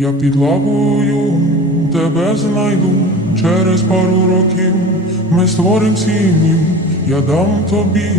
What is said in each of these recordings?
Я під лавою тебе знайду через пару років. Ми створим сім'ю, я дам тобі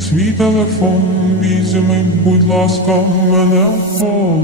свій телефон. Візьми, будь ласка, мене в пол.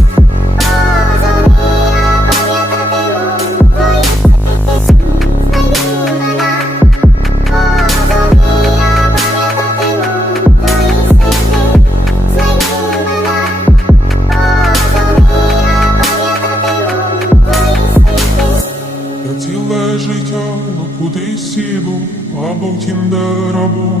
Ціле життя кудись сіду, або в тіндер, або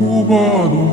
у баду.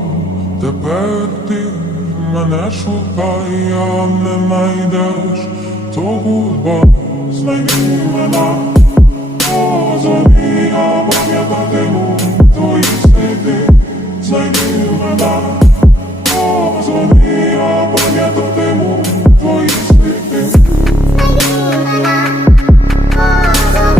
Тепер ти мене шукай, а не найдеш, то гудба знайди мене,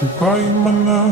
Шукай мене,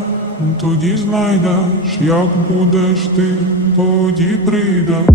тоді знайдеш, як будеш ти, тоді прийдеш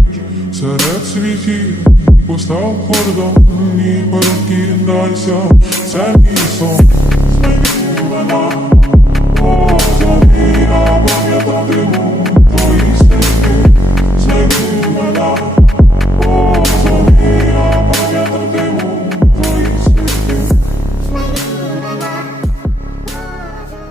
серед світів, постав кордон і прокидайся, це мій сон.